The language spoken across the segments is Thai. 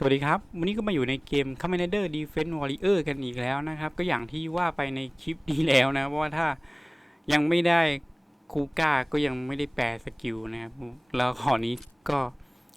สวัสดีครับ วันนี้ก็มาอยู่ในเกม Commander Defense Warrior กันอีกแล้วนะครับ ก็อย่างที่ว่าไปในคลิปนี้แล้วนะว่าถ้ายังไม่ได้คูก้าก็ยังไม่ได้แปลสกิลนะครับ แล้วขอนี้ก็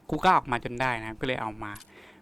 คูก้าออกมาจนได้นะครับ ก็เลยเอามา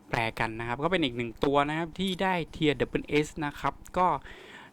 แปลกันนะครับ ก็เป็นอีกหนึ่งตัวนะครับที่ได้เทียร์ Double S นะครับ ก็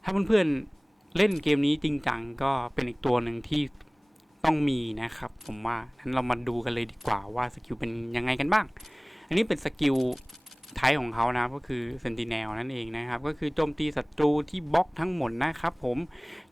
ถ้าเพื่อนๆเล่นเกมนี้จริงจังก็เป็นอีกตัวหนึ่งที่ต้องมีนะครับ ผมว่างั้นเรามาดูกันเลยดีกว่าว่าสกิลเป็นยังไงกันบ้าง อันนี้เป็นสกิลไทป์ของเขานะครับก็คือเซนติเนลนั่นเองนะครับ ก็คือโจมตีศัตรูที่บล็อกทั้งหมดนะครับผม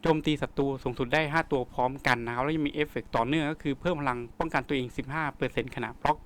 โจมตีศัตรูสูงสุดได้ 5 ตัวพร้อมกันนะครับแล้วยังมีเอฟเฟกต์ต่อเนื่องก็คือเพิ่มพลังป้องกันตัวเอง 15%ขณะบล็อก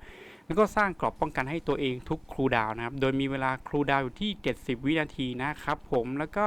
แล้วก็สร้างกรอบป้องกันให้ตัวเองทุกครูดาวนะครับ โดยมีเวลาครูดาวอยู่ที่ 70 วินาทีนะครับผมแล้วก็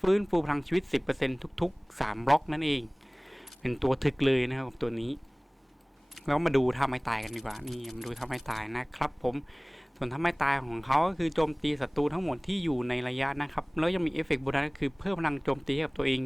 ฟื้นฟูพลังชีวิต 10%ทุก ๆ 3 บล็อกนั่นเอง เป็นตัวถึกเลยนะครับตัวนี้ แล้วมาดูท่าไม้ตายกันดีกว่า นี่มาดูท่าไม้ตายนะครับผม ส่วนท่าไม้ตายของเขาก็คือโจมตีศัตรูทั้งหมดที่อยู่ในระยะนะครับ แล้วยังมีเอฟเฟกต์โบนัสก็คือเพิ่มพลังโจมตีให้กับตัวเอง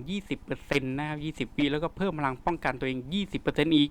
20%นะครับ20วิแล้วก็เพิ่มพลังป้องกันตัวเอง 20%อีก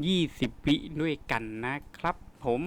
20วิด้วยกันนะครับผม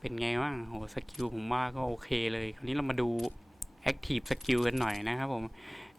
เป็นไงบ้างโหสกิลผมว่าก็โอเคเลย คราวนี้เรามาดู Active Skill กันหน่อยนะครับผม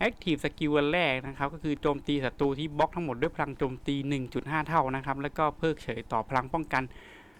Active Skill อันแรกนะครับ ก็คือโจมตีศัตรูที่บล็อกทั้งหมดด้วยพลังโจมตี 1.5 เท่านะครับ แล้วก็เพิกเฉยต่อพลังป้องกัน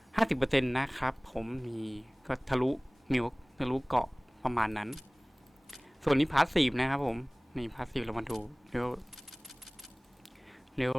50%นะครับ ผมมีก็ทะลุมิวทะลุเกาะประมาณนั้น ส่วนนี้พาสซีฟนะครับผม นี่พาสซีฟเรามาดูเร็วเร็ว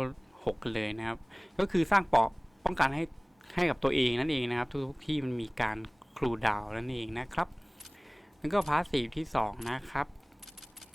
หกกันเลยนะครับ ก็คือสร้างปราะป้องกันให้ให้กับตัวเองนั่นเองนะครับ ทุกที่มันมีการครูดาวนั่นเองนะครับ แล้วก็พาสซีฟที่สองนะครับ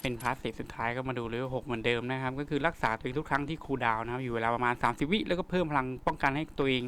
เป็นพาสซีฟสุดท้ายก็มาดูเลเวลหกเหมือนเดิมนะครับ ก็คือรักษาตัวเองทุกครั้งที่คูลดาวน์นะครับ อยู่เวลาประมาณ 30 วิแล้วก็เพิ่มพลังป้องกันให้ตัวเอง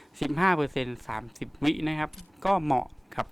15เปอร์เซ็นต์30 วินะครับ ก็เหมาะกับ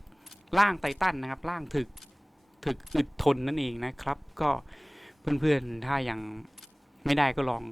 ร่างไททันนะครับร่างถึกถึกอึดทนนั่นเองนะครับ ก็เพื่อนๆถ้ายังไม่ได้ก็ลอง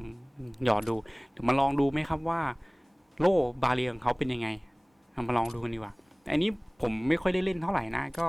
หยอดดูเดี๋ยวมาลองดูไหมครับว่า โล่บาเรียของเขาเป็นยังไงมาลองดูกันดีกว่าอันนี้ผมไม่ค่อยได้เล่นเท่าไหร่นะก็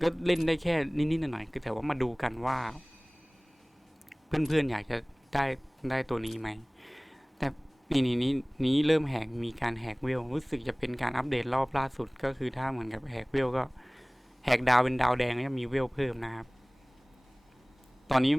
ก็เล่นได้แค่นิดๆหน่อยๆก็แต่ว่ามาดูกันว่า เพื่อนๆอยากจะได้ได้ตัวนี้ไหม แต่นี่นี่นี้นี้เริ่มแหกมีการแหกเวลรู้สึกจะเป็นการอัปเดตรอบล่าสุดก็คือถ้าเหมือนกับแหกเวลก็แหกดาวเป็นดาวแดงก็จะมีเวลเพิ่มนะครับ ตอนนี้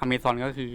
อเมซอนก็คือ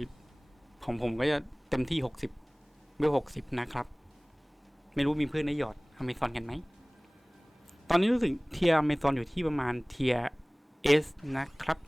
ผมผมก็จะเต็มที่หกสิบเวลหกสิบนะครับ ไม่รู้มีเพื่อนได้หยอดอเมซอนกันไหม ตอนนี้รู้สึกเทียร์เมซอนอยู่ที่ประมาณเทียร์เอสนะครับ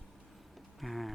อ่า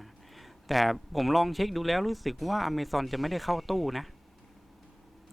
แต่ผมลองเช็คดูแล้วรู้สึกว่าอเมซอนจะไม่ได้เข้าตู้นะ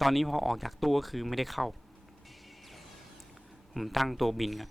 ตอนนี้พอออกจากตู้ก็คือไม่ได้เข้า ผมตั้งตัวบินกับ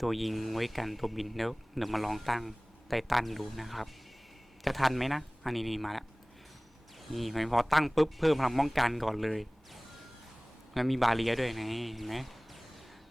ตัวยิงไว้กันตัวบินเดี๋ยวเดี๋ยวมาลองตั้งไททันดูนะครับ จะทันไหมนะ อันนี้นี่มาแล้ว นี่พอตั้งปุ๊บเพิ่มพลังป้องกันก่อนเลย แล้วมีบาเรียด้วยนะเห็นไหม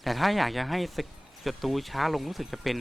แต่ถ้าอยากจะให้สศัตรูช้าลงรู้สึกจะเป็น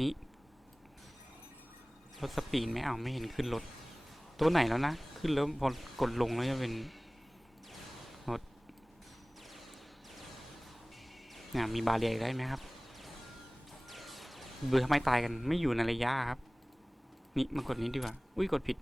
นี้รถสปีดไหมเอาไม่เห็นขึ้นรถ ตัวไหนแล้วนะ ขึ้นแล้วพอกดลงแล้วจะเป็นรถเนี่ยมีบาเรียอีกได้ไหมครับดูทำไมตายกันไม่อยู่ในระยะครับ นี่มากดนี้ดีกว่า อุ้ยกดผิด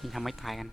นี่ทำไมตายกัน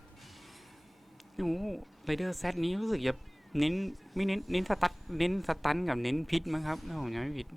โอ้ไรเดอร์เซตนี้รู้สึกจะ เน้นไม่เน้นเน้นสตันเน้นสตันกับเน้นพิษมั้งครับถ้าผมจำไม่ผิด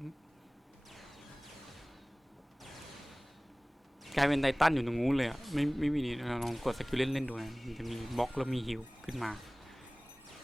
กลายเป็นไททันอยู่ตรงนู้นเลยอะไม่ไม่มีนี่ลองกดสกิลเล่นเล่นดูนะมันจะมีบล็อกแล้วมีฮิลขึ้นมา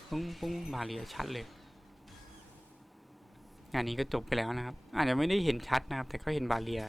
ปุ้งปุ้งบาเรียชัดเลยงานนี้ก็จบไปแล้วนะครับ อาจจะไม่ได้เห็นชัดนะครับ แต่ก็เห็นบาเรีย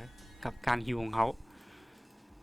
กับการฮิวของเขา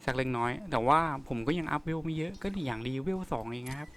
สักเล็กน้อย แต่ว่าผมก็ยังอัพเวลไม่เยอะก็อย่างรีเวลสองเองนะครับ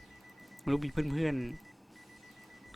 ไม่รู้มีเพื่อนๆ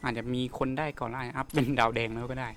อาจจะมีคนได้ก่อนแล้วอัพเป็นดาวแดงแล้วก็ได้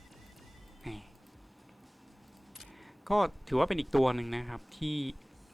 ก็ถือว่าเป็นอีกตัวหนึ่งนะครับ ที่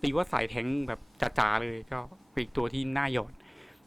ตีว่าสายแทงแบบจ๋าๆเลยก็เป็นอีกตัวที่น่าหยอด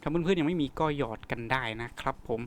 ถ้าเพื่อนๆยังไม่มีก็หยอดกันได้นะครับ ผม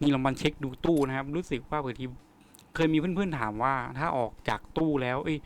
นี่เรามาเช็คดูตู้นะครับ รู้สึกว่าบางทีเคยมีเพื่อนๆถามว่า ถ้าออกจากตู้แล้วเอ้ย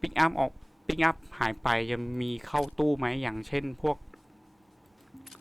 ปิกอัพออกปิกอัพหายไปจะมีเข้าตู้ไหมอย่างเช่นพวก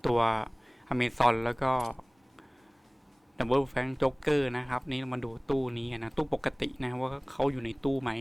ตัวอเมซอนแล้วก็ ดับเบิลแฟงจ็อกเกอร์นะครับ นี่เรามาดูตู้นี้กันนะ ตู้ปกตินะว่าเขาอยู่ในตู้ไหม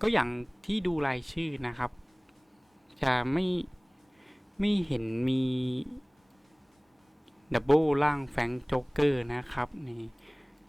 ก็อย่างที่ดูรายชื่อนะครับ จะไม่ไม่เห็นมีดับเบิลล่างแฟงโจ๊กเกอร์นะครับนี่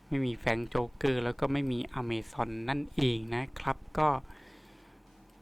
ไม่มีแฟงค์โจ๊กเกอร์แล้วก็ไม่มีอเมซอนนั่นเองนะครับ ก็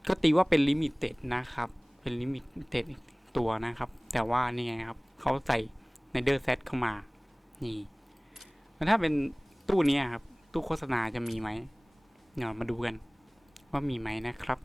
ก็ตีว่าเป็นลิมิเต็ดนะครับ เป็นลิมิเต็ดตัวนะครับ แต่ว่านี่ไงครับเขาใส่ในเดอร์เซตเข้ามา นี่แล้วถ้าเป็นตู้นี้ครับ ตู้โฆษณาจะมีไหมเดี๋ยวมาดูกัน ว่ามีไหมนะครับ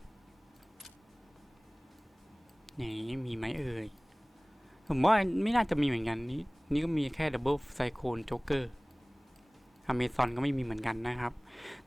ไหนมีไหมเอ่ย ผมว่าไม่น่าจะมีเหมือนกันนี่นี่ก็มีแค่ดับเบิลไซโคนโจ๊กเกอร์อเมซอนก็ไม่มีเหมือนกันนะครับ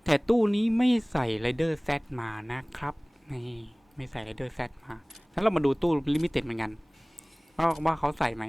แต่ตู้นี้ไม่ใส่ไรเดอร์แซมานะครับนี่ไม่ใส่ไรเดอร์แซมา งั้นเรามาดูตู้ลิมิเต็ดเหมือนกันว่าว่าเขาใส่ไหม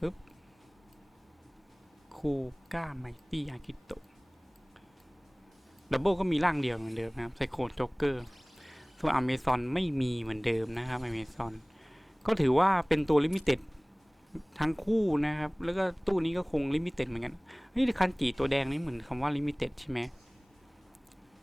ปึ๊บ คูก้าไมตี้อากิโตดับเบิลก็มีร่างเดียวเหมือนเดิมนะครับไซโคนโจ๊กเกอร์ส่วนอเมซอนไม่มีเหมือนเดิมนะครับอเมซอนก็ถือว่าเป็นตัวลิมิเต็ดทั้งคู่นะครับ แล้วก็ตู้นี้ก็คงลิมิเต็ดเหมือนกันเฮ้ยคันจีตัวแดงนี่เหมือนคำว่าลิมิเต็ดใช่ไหม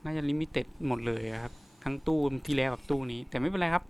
น่าจะลิมิเต็ดหมดเลยครับ ทั้งตู้ที่แล้วกับตู้นี้ แต่ไม่เป็นไรครับ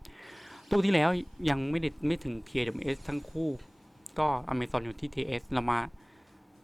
ตู้ที่แล้วยังไม่ได้ไม่ถึง TWS ทั้งคู่ ก็อเมซอนอยู่ที่ TS เรามา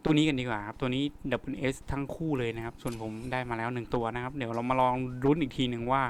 ตัวนี้กันดีกว่าครับ ตัวนี้ WS ทั้งคู่เลยนะครับ ส่วนผมได้มาแล้วหนึ่งตัวนะครับ เดี๋ยวเรามาลองรุ้นอีกทีหนึ่งว่า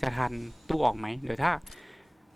จะทันตู้ออกไหมเดี๋ยวถ้า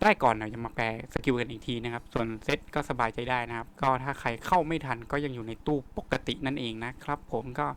ได้ก่อนเดี๋ยวจะมาแปลสกิลกันอีกทีนะครับ ส่วนเซตก็สบายใจได้นะครับ ก็ถ้าใครเข้าไม่ทันก็ยังอยู่ในตู้ปกตินั่นเองนะครับ ผมก็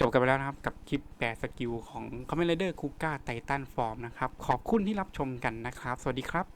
จบกันไปแล้วนะครับ กับคลิปแปลสกิลของ c o m m a n d Rider Kuga Titan Form นะครับ ขอบคุณที่รับชมกันนะครับ สวัสดีครับ